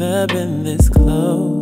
never been this close.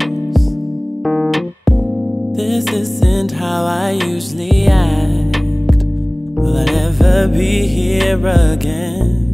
This isn't how I usually act. Will I ever be here again?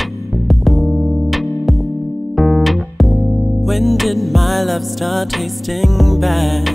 When did my love start tasting bad?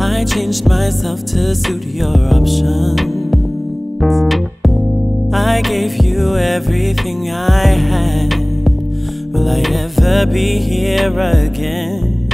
I changed myself to suit your options. I gave you everything I had. Will I ever be here again?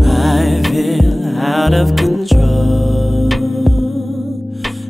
I feel out of control,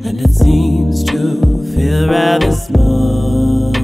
and it seems to feel rather small.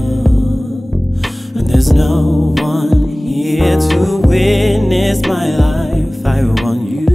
And there's no one here to witness my life. I want you.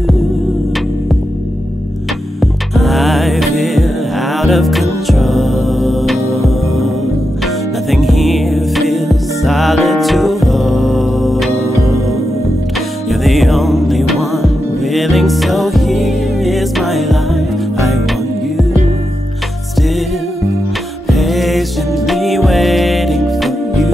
I feel out of control.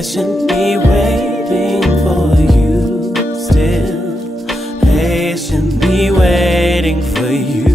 Patiently waiting for you. Still patiently waiting for you.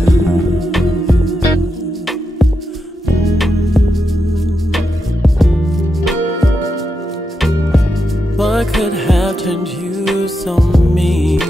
What could have turned you so mean?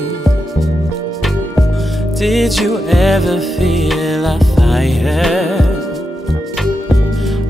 Did you ever feel a fire?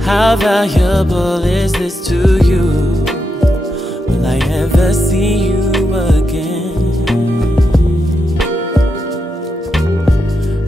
How valuable is this to you? Will I ever see you again?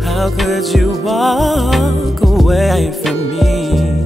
How could you walk away from me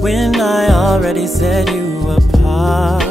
when I already set you apart?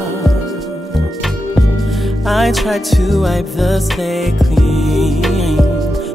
I tried to wipe the slate clean.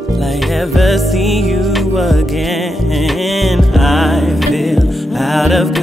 Will I ever see you again? I feel out of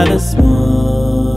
rather small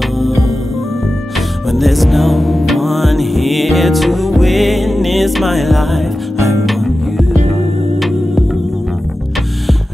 When there's no one here to witness my life I want you.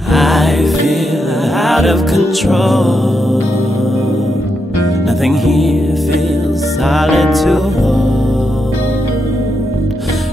I feel out of control. Nothing here feels solid to hold.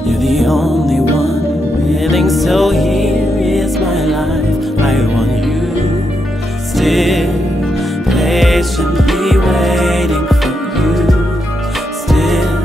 You're the only one willing so here is my life. I want you still patiently waiting for you. Still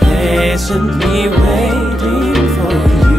patiently waiting for you.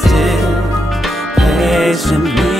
Still patiently.